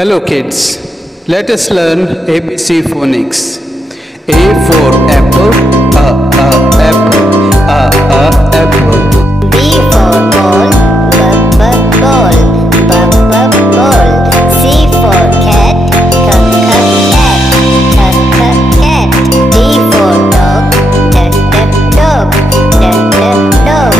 Hello kids, let us learn ABC phonics. A for apple,